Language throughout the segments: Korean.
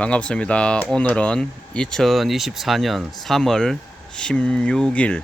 반갑습니다. 오늘은 2024년 3월 16일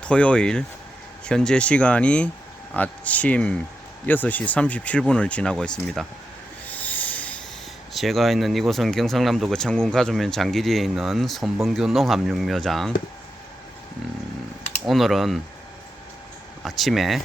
토요일 현재 시간이 아침 6시 37분을 지나고 있습니다. 제가 있는 이곳은 경상남도 그 창군 가주면 장기리에 있는 손범규 농합육묘장. 음, 오늘은 아침에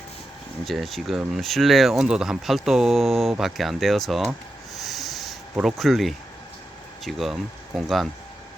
이제 지금 실내 온도도 한 8도 밖에 안 되어서 브로콜리 지금 공간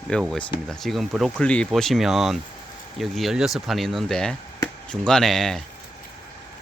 메우고 있습니다. 지금 브로콜리 보시면 여기 16판이 있는데 중간에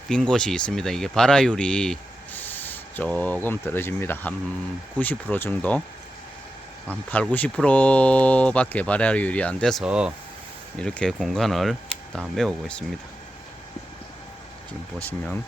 빈 곳이 있습니다. 이게 발화율이 조금 떨어집니다. 한 90% 정도? 한 8, 90% 밖에 발화율이 안 돼서 이렇게 공간을 다 메우고 있습니다. 지금 보시면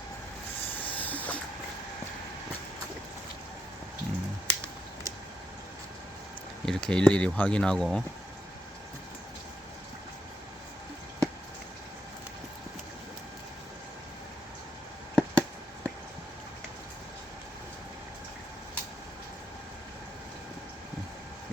이렇게 일일이 확인하고.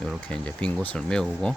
이렇게 이제 빈 곳을 메우고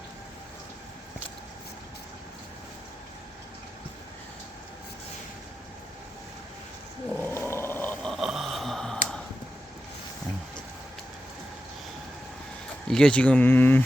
이게 지금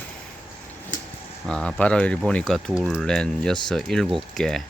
아 바라열이 보니까 둘, 넷, 여섯, 일곱 개,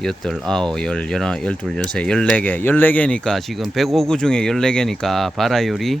여덟, 아홉, 열, 열하, 열둘, 열세, 열네 개, 열네 개니까 지금 105구 중에 열네 개니까 발화율이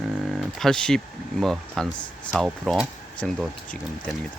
음, 80 뭐 한 4, 5% 정도 지금 됩니다.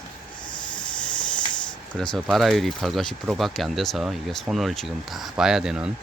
그래서 발화율이 8, 90%밖에 안 돼서 이게 손을 지금 다 봐야 되는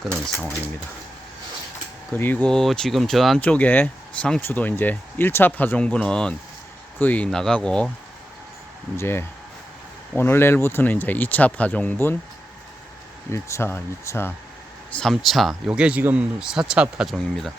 그런 상황입니다. 그리고 지금 저 안쪽에 상추도 이제 1차 파종분은 거의 나가고 이제 오늘 내일부터는 이제 2차 파종분 1차, 2차, 3차 요게 지금 4차 파종입니다.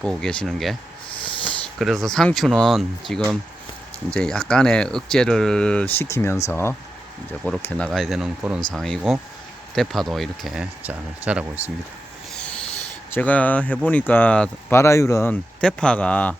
보고 계시는 게 그래서 상추는 지금 이제 약간의 억제를 시키면서 이제 그렇게 나가야 되는 그런 상황이고 대파도 이렇게 잘 자라고 있습니다. 제가 해보니까 발화율은 대파가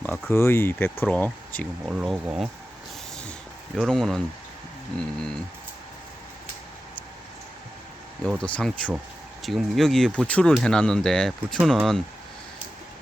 막 거의 100% 지금 올라오고 요런 거는 음 요것도 상추. 지금 여기 부추를 해놨는데 부추는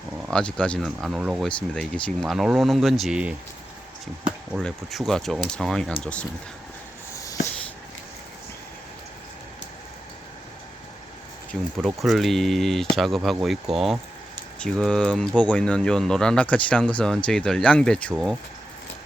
어 아직까지는 안 올라오고 있습니다. 이게 지금 안 올라오는 건지 지금 원래 부추가 조금 상황이 안 좋습니다 지금 브로콜리 작업하고 있고 지금 보고 있는 요 노란라카 칠한 것은 저희들 양배추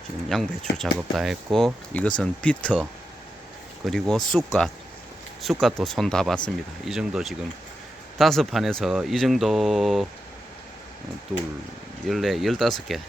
지금 양배추 작업 다 했고 이것은 비터 그리고 쑥갓 쑥갓도 손 다 봤습니다. 이 정도 지금 다섯 판에서 이 정도 어, 둘 열네 열다섯 개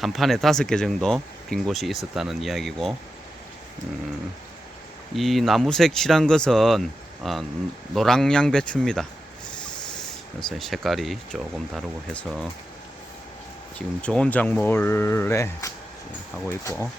한 판에 다섯 개 정도 빈 곳이 있었다는 이야기고 음, 이 나무색 칠한 것은 아, 노랑 양 배추입니다. 그래서 색깔이 조금 다르고 해서 지금 좋은 작물에 하고 있고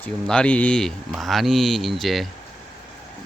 지금 날이 많이 이제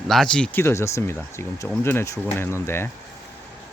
낮이 길어졌습니다. 지금 조금 전에 출근했는데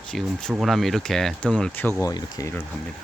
지금 출근하면 이렇게 등을 켜고 이렇게 일을 합니다.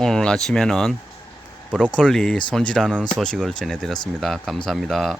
오늘 아침에는 브로콜리 손질하는 소식을 전해드렸습니다. 감사합니다.